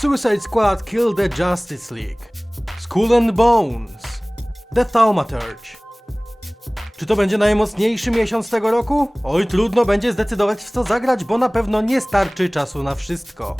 Suicide Squad Kill the Justice League, Skull and Bones, The Thaumaturge. Czy to będzie najmocniejszy miesiąc tego roku? Oj, trudno będzie zdecydować w co zagrać, bo na pewno nie starczy czasu na wszystko.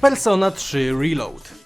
Persona 3 Reload.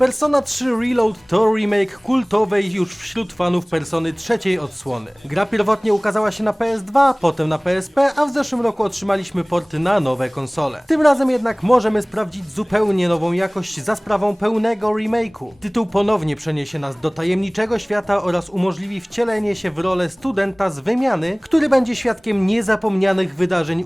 Persona 3 Reload to remake kultowej już wśród fanów Persony trzeciej odsłony. Gra pierwotnie ukazała się na PS2, potem na PSP, a w zeszłym roku otrzymaliśmy porty na nowe konsole. Tym razem jednak możemy sprawdzić zupełnie nową jakość za sprawą pełnego remake'u. Tytuł ponownie przeniesie nas do tajemniczego świata oraz umożliwi wcielenie się w rolę studenta z wymiany, który będzie świadkiem niezapomnianych wydarzeń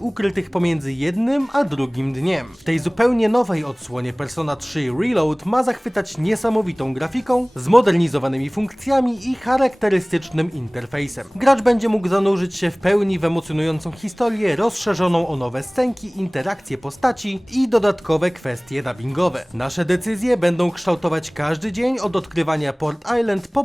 ukrytych pomiędzy jednym a drugim dniem. W tej zupełnie nowej odsłonie Persona 3 Reload ma zachwytać niesamowitą grafiką, zmodernizowanymi funkcjami i charakterystycznym interfejsem. Gracz będzie mógł zanurzyć się w pełni w emocjonującą historię, rozszerzoną o nowe scenki, interakcje postaci i dodatkowe kwestie dubbingowe. Nasze decyzje będą kształtować każdy dzień od odkrywania Port Island po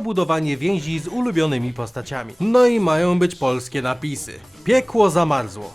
budowanie więzi z ulubionymi postaciami. No i mają być polskie napisy. Piekło zamarzło.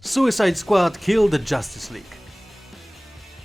Suicide Squad Kill the Justice League.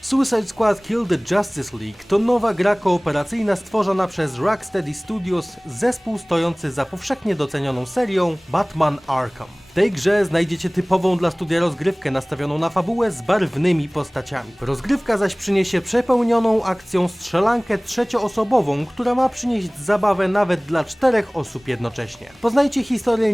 Suicide Squad Kill the Justice League to nowa gra kooperacyjna stworzona przez Rocksteady Studios, zespół stojący za powszechnie docenioną serią Batman Arkham. Tej grze znajdziecie typową dla studia rozgrywkę nastawioną na fabułę z barwnymi postaciami. Rozgrywka zaś przyniesie przepełnioną akcją strzelankę trzecioosobową, która ma przynieść zabawę nawet dla czterech osób jednocześnie. Poznajcie historię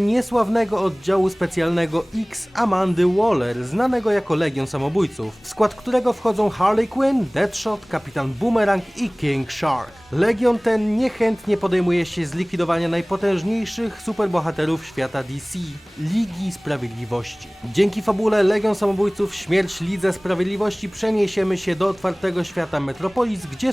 niesławnego oddziału specjalnego X Amandy Waller, znanego jako Legion Samobójców, w skład którego wchodzą Harley Quinn, Deadshot, Kapitan Boomerang i King Shark. Legion ten niechętnie podejmuje się zlikwidowania najpotężniejszych superbohaterów świata DC, Ligi Sprawiedliwości. Dzięki fabule Legion Samobójców Śmierć Lidze Sprawiedliwości przeniesiemy się do otwartego świata Metropolis, gdzie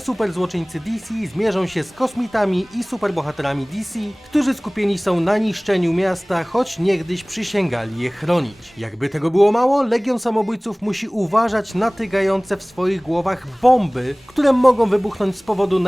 superzłoczyńcy DC zmierzą się z kosmitami i superbohaterami DC, którzy skupieni są na niszczeniu miasta, choć niegdyś przysięgali je chronić. Jakby tego było mało, Legion Samobójców musi uważać na tygające w swoich głowach bomby, które mogą wybuchnąć z powodu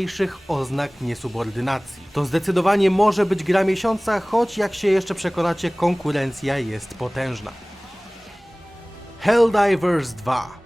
najmniejszych oznak niesubordynacji. To zdecydowanie może być gra miesiąca, choć jak się jeszcze przekonacie, konkurencja jest potężna. Helldivers 2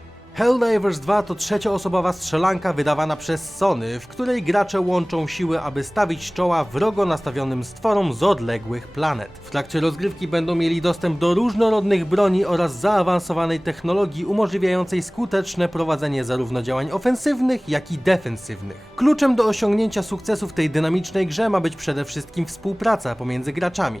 Helldivers 2 to trzecioosobowa strzelanka wydawana przez Sony, w której gracze łączą siły, aby stawić czoła wrogo nastawionym stworom z odległych planet. W trakcie rozgrywki będą mieli dostęp do różnorodnych broni oraz zaawansowanej technologii umożliwiającej skuteczne prowadzenie zarówno działań ofensywnych, jak i defensywnych. Kluczem do osiągnięcia sukcesu w tej dynamicznej grze ma być przede wszystkim współpraca pomiędzy graczami.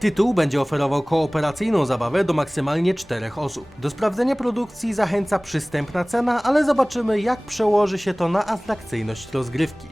Tytuł będzie oferował kooperacyjną zabawę do maksymalnie czterech osób. Do sprawdzenia produkcji zachęca przystępna cena, ale zobaczymy jak przełoży się to na atrakcyjność rozgrywki.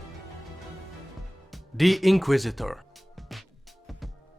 The Inquisitor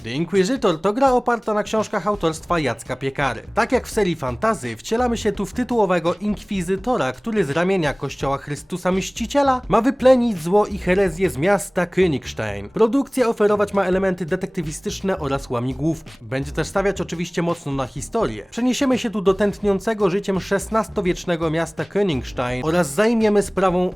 The Inquisitor to gra oparta na książkach autorstwa Jacka Piekary. Tak jak w serii fantazy, wcielamy się tu w tytułowego Inkwizytora, który z ramienia kościoła Chrystusa Mściciela ma wyplenić zło i herezję z miasta Königstein. Produkcja oferować ma elementy detektywistyczne oraz łamigłówki. Będzie też stawiać oczywiście mocno na historię. Przeniesiemy się tu do tętniącego życiem XVI-wiecznego miasta Königstein oraz zajmiemy sprawą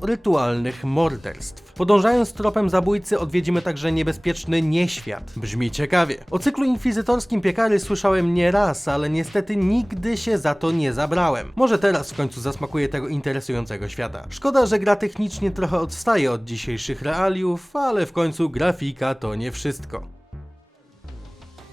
rytualnych morderstw. Podążając tropem zabójcy odwiedzimy także niebezpieczny nieświat. Brzmi ciekawie. O cyklu inkwizytorskim piekary słyszałem nie raz, ale niestety nigdy się za to nie zabrałem. Może teraz w końcu zasmakuję tego interesującego świata. Szkoda, że gra technicznie trochę odstaje od dzisiejszych realiów, ale w końcu grafika to nie wszystko.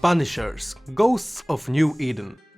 Punishers Ghosts of New Eden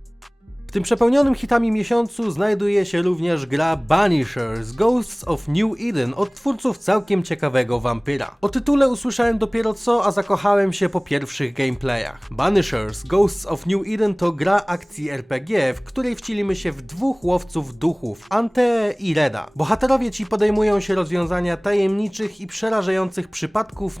w tym przepełnionym hitami miesiącu znajduje się również gra Banishers Ghosts of New Eden od twórców całkiem ciekawego wampyra. O tytule usłyszałem dopiero co, a zakochałem się po pierwszych gameplayach. Banishers Ghosts of New Eden to gra akcji RPG, w której wcielimy się w dwóch łowców duchów, Ante i Reda. Bohaterowie ci podejmują się rozwiązania tajemniczych i przerażających przypadków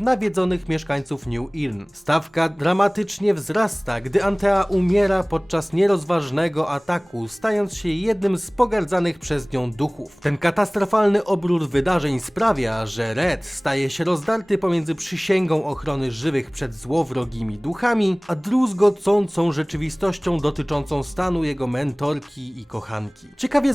nawiedzonych mieszkańców New Eden. Stawka dramatycznie wzrasta, gdy Antea umiera podczas nierozważnego ataku, stając się jednym z pogardzanych przez nią duchów. Ten katastrofalny obrót wydarzeń sprawia, że Red staje się rozdarty pomiędzy przysięgą ochrony żywych przed złowrogimi duchami, a druzgocącą rzeczywistością dotyczącą stanu jego mentorki i kochanki. Ciekawie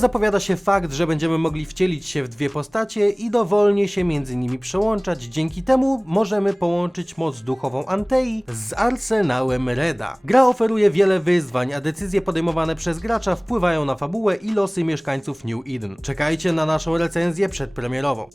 zapowiada się fakt, że będziemy mogli wcielić się w dwie postacie i dowolnie się między nimi przełączać. Dzięki temu możemy połączyć moc duchową Antei z arsenałem Reda. Gra oferuje wiele wyzwań, a decyzje podejmowane przez gracza wpływają na fabułę i losy mieszkańców New Eden. Czekajcie na naszą recenzję przedpremierową.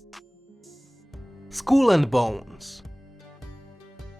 Skull and Bones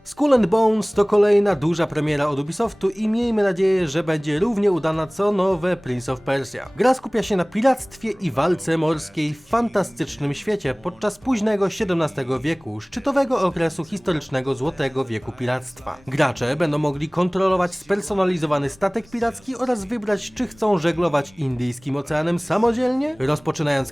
Skull and Bones to kolejna duża premiera od Ubisoftu i miejmy nadzieję, że będzie równie udana co nowe Prince of Persia. Gra skupia się na piractwie i walce morskiej w fantastycznym świecie podczas późnego XVII wieku, szczytowego okresu historycznego Złotego Wieku Piractwa. Gracze będą mogli kontrolować spersonalizowany statek piracki oraz wybrać, czy chcą żeglować Indyjskim Oceanem samodzielnie, rozpoczynając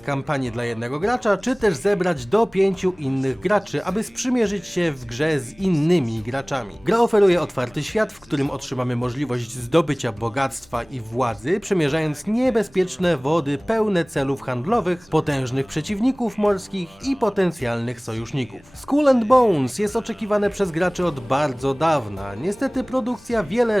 kampanię dla jednego gracza, czy też zebrać do pięciu innych graczy, aby sprzymierzyć się w grze z innymi graczami. Gra oferuje otwarty świat, w którym otrzymamy możliwość zdobycia bogactwa i władzy, przemierzając niebezpieczne wody pełne celów handlowych, potężnych przeciwników morskich i potencjalnych sojuszników. Skull and Bones jest oczekiwane przez graczy od bardzo dawna. Niestety produkcja wiele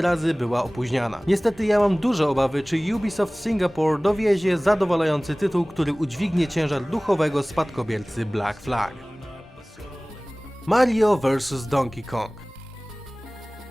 razy była opóźniana. Niestety ja mam duże obawy, czy Ubisoft Singapore dowiezie zadowalający tytuł, który udźwignie ciężar duchowego spadkobiercy Black Flag. Mario vs Donkey Kong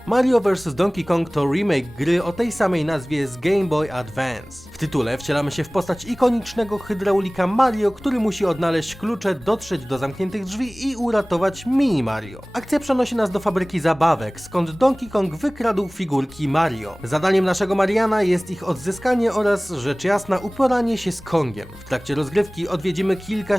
Mario vs Donkey Kong to remake gry o tej samej nazwie z Game Boy Advance. W tytule wcielamy się w postać ikonicznego hydraulika Mario, który musi odnaleźć klucze, dotrzeć do zamkniętych drzwi i uratować Mini Mario. Akcja przenosi nas do fabryki zabawek, skąd Donkey Kong wykradł figurki Mario. Zadaniem naszego Mariana jest ich odzyskanie oraz, rzecz jasna, uporanie się z Kongiem. W trakcie rozgrywki odwiedzimy kilka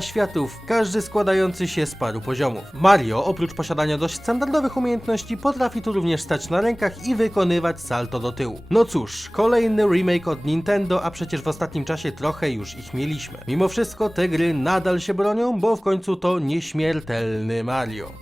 światów, każdy składający się z paru poziomów. Mario, oprócz posiadania dość standardowych umiejętności, potrafi tu również stać na rękach i wykonywać salto do tyłu. No cóż, kolejny remake od Nintendo, a przecież w ostatnim czasie trochę już ich mieliśmy. Mimo wszystko te gry nadal się bronią, bo w końcu to nieśmiertelny Mario.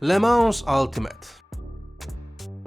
Le Mans Ultimate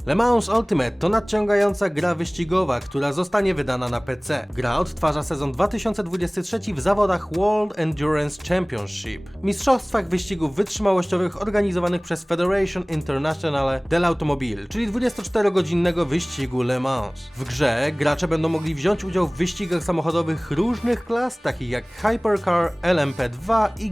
Le Mans Ultimate to nadciągająca gra wyścigowa, która zostanie wydana na PC. Gra odtwarza sezon 2023 w zawodach World Endurance Championship, mistrzostwach wyścigów wytrzymałościowych organizowanych przez Federation Internationale dell'Automobile, czyli 24-godzinnego wyścigu Le Mans. W grze gracze będą mogli wziąć udział w wyścigach samochodowych różnych klas, takich jak Hypercar, LMP2 i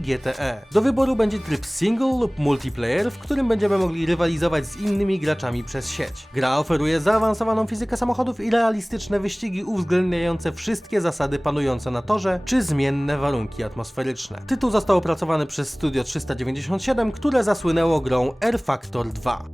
GTE. Do wyboru będzie tryb single lub multiplayer, w którym będziemy mogli rywalizować z innymi graczami przez sieć. Gra oferuje zaawansowaną fizykę samochodów i realistyczne wyścigi uwzględniające wszystkie zasady panujące na torze, czy zmienne warunki atmosferyczne. Tytuł został opracowany przez Studio 397, które zasłynęło grą R Factor 2.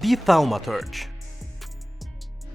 The Thaumaturge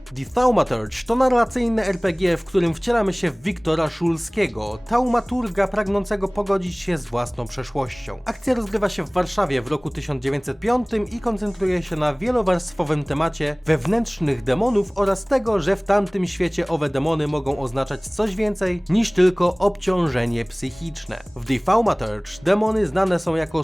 The Thaumaturge to narracyjne RPG, w którym wcielamy się w Wiktora Szulskiego, taumaturga pragnącego pogodzić się z własną przeszłością. Akcja rozgrywa się w Warszawie w roku 1905 i koncentruje się na wielowarstwowym temacie wewnętrznych demonów oraz tego, że w tamtym świecie owe demony mogą oznaczać coś więcej niż tylko obciążenie psychiczne. W The Thaumaturge demony znane są jako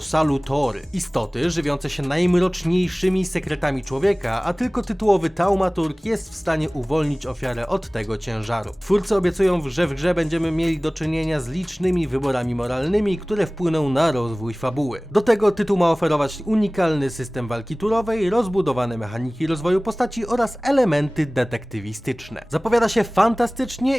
salutory, istoty żywiące się najmroczniejszymi sekretami człowieka, a tylko tytułowy taumaturg jest w stanie uwolnić ofiarę od tego ciężaru. Twórcy obiecują, że w grze będziemy mieli do czynienia z licznymi wyborami moralnymi, które wpłyną na rozwój fabuły. Do tego tytuł ma oferować unikalny system walki turowej, rozbudowane mechaniki rozwoju postaci oraz elementy detektywistyczne. Zapowiada się fantastycznie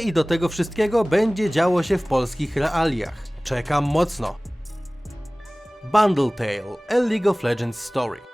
i do tego wszystkiego będzie działo się w polskich realiach. Czekam mocno. Bundle Tale, a League of Legends Story.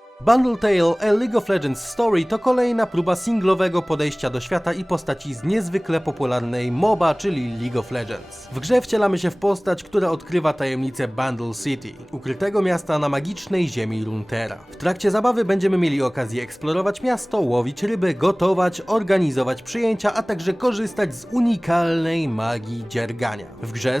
Bundle Tale A League of Legends Story to kolejna próba singlowego podejścia do świata i postaci z niezwykle popularnej MOBA, czyli League of Legends. W grze wcielamy się w postać, która odkrywa tajemnicę Bundle City, ukrytego miasta na magicznej ziemi Runeterra. W trakcie zabawy będziemy mieli okazję eksplorować miasto, łowić ryby, gotować, organizować przyjęcia, a także korzystać z unikalnej magii dziergania. W grze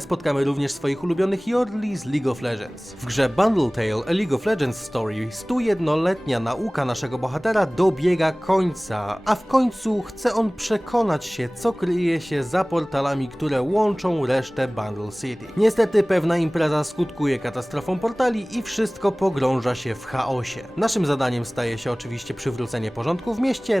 spotkamy również swoich ulubionych Yordli z League of Legends. W grze Bundle Tale A League of Legends Story 101 letni wieloletnia nauka naszego bohatera dobiega końca, a w końcu chce on przekonać się, co kryje się za portalami, które łączą resztę Bundle City. Niestety pewna impreza skutkuje katastrofą portali i wszystko pogrąża się w chaosie. Naszym zadaniem staje się oczywiście przywrócenie porządku w mieście,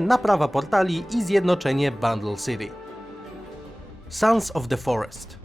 naprawa portali i zjednoczenie Bundle City. Sons of the Forest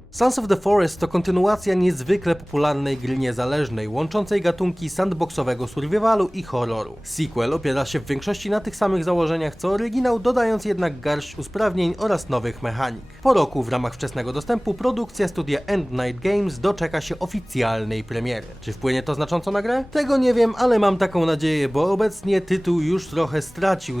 Sons of the Forest to kontynuacja niezwykle popularnej gry niezależnej, łączącej gatunki sandboxowego survivalu i horroru. Sequel opiera się w większości na tych samych założeniach co oryginał, dodając jednak garść usprawnień oraz nowych mechanik. Po roku w ramach wczesnego dostępu produkcja studia End Night Games doczeka się oficjalnej premiery. Czy wpłynie to znacząco na grę? Tego nie wiem, ale mam taką nadzieję, bo obecnie tytuł już trochę stracił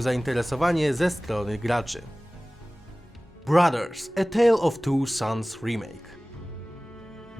zainteresowanie ze strony graczy. Brothers, A Tale of Two Sons Remake.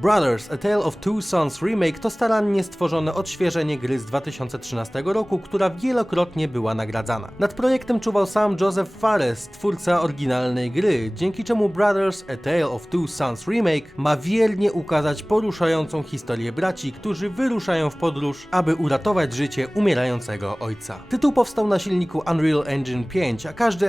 Brothers, A Tale of Two Sons Remake to starannie stworzone odświeżenie gry z 2013 roku, która wielokrotnie była nagradzana. Nad projektem czuwał sam Joseph Fares, twórca oryginalnej gry, dzięki czemu Brothers, A Tale of Two Sons Remake ma wiernie ukazać poruszającą historię braci, którzy wyruszają w podróż, aby uratować życie umierającego ojca. Tytuł powstał na silniku Unreal Engine 5, a każdy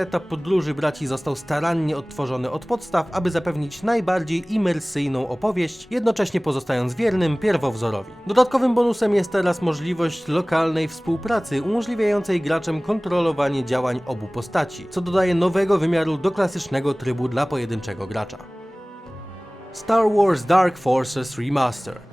etap podróży braci został starannie odtworzony od podstaw, aby zapewnić najbardziej imersyjną opowieść, jednocześnie pozostając wiernym pierwowzorowi. Dodatkowym bonusem jest teraz możliwość lokalnej współpracy, umożliwiającej graczom kontrolowanie działań obu postaci, co dodaje nowego wymiaru do klasycznego trybu dla pojedynczego gracza. Star Wars Dark Forces Remaster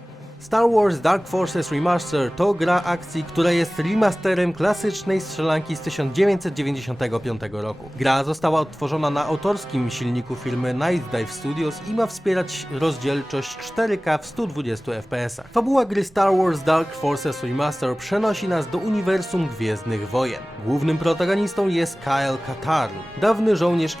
Star Wars Dark Forces Remaster to gra akcji, która jest remasterem klasycznej strzelanki z 1995 roku. Gra została odtworzona na autorskim silniku firmy Night Dive Studios i ma wspierać rozdzielczość 4K w 120 fps. Fabuła gry Star Wars Dark Forces Remaster przenosi nas do uniwersum Gwiezdnych Wojen. Głównym protagonistą jest Kyle Katarn, dawny żołnierz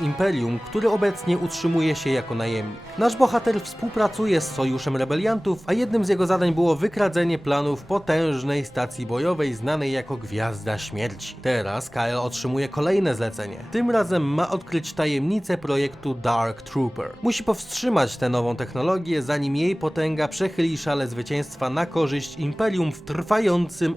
Imperium, który obecnie utrzymuje się jako najemnik. Nasz bohater współpracuje z sojuszem rebeliantów, a jednym z jego zadań było wykradzenie planów potężnej stacji bojowej znanej jako Gwiazda Śmierci. Teraz Kyle otrzymuje kolejne zlecenie. Tym razem ma odkryć tajemnicę projektu Dark Trooper. Musi powstrzymać tę nową technologię, zanim jej potęga przechyli szale zwycięstwa na korzyść Imperium w trwającym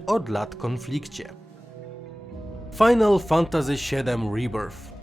od lat konflikcie. Final Fantasy VII Rebirth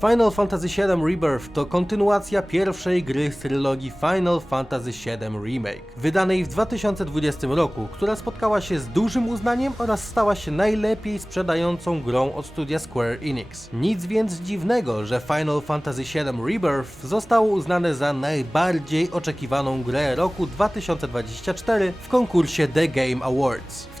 Final Fantasy VII Rebirth to kontynuacja pierwszej gry z trylogii Final Fantasy VII Remake, wydanej w 2020 roku, która spotkała się z dużym uznaniem oraz stała się najlepiej sprzedającą grą od studia Square Enix. Nic więc dziwnego, że Final Fantasy VII Rebirth zostało uznane za najbardziej oczekiwaną grę roku 2024 w konkursie The Game Awards. W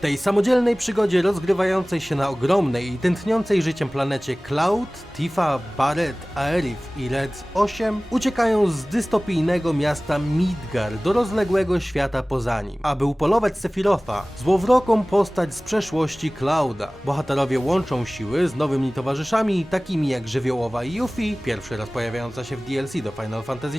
tej samodzielnej przygodzie rozgrywającej się na ogromnej i tętniącej życiem planecie Cloud, Tifa, Barret, Aerith i Red 8 uciekają z dystopijnego miasta Midgar do rozległego świata poza nim, aby upolować Sephiroth'a, złowroką postać z przeszłości Clouda. Bohaterowie łączą siły z nowymi towarzyszami, takimi jak żywiołowa Yuffie, pierwszy raz pojawiająca się w DLC do Final Fantasy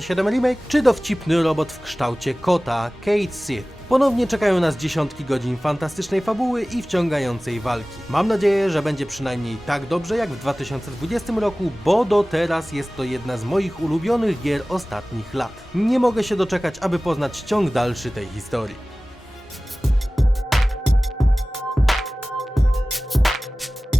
VII Remake, czy dowcipny robot w kształcie kota, Kate Sith. Ponownie czekają nas dziesiątki godzin fantastycznej fabuły i wciągającej walki. Mam nadzieję, że będzie przynajmniej tak dobrze jak w 2020 roku, bo do teraz jest to jedna z moich ulubionych gier ostatnich lat. Nie mogę się doczekać, aby poznać ciąg dalszy tej historii.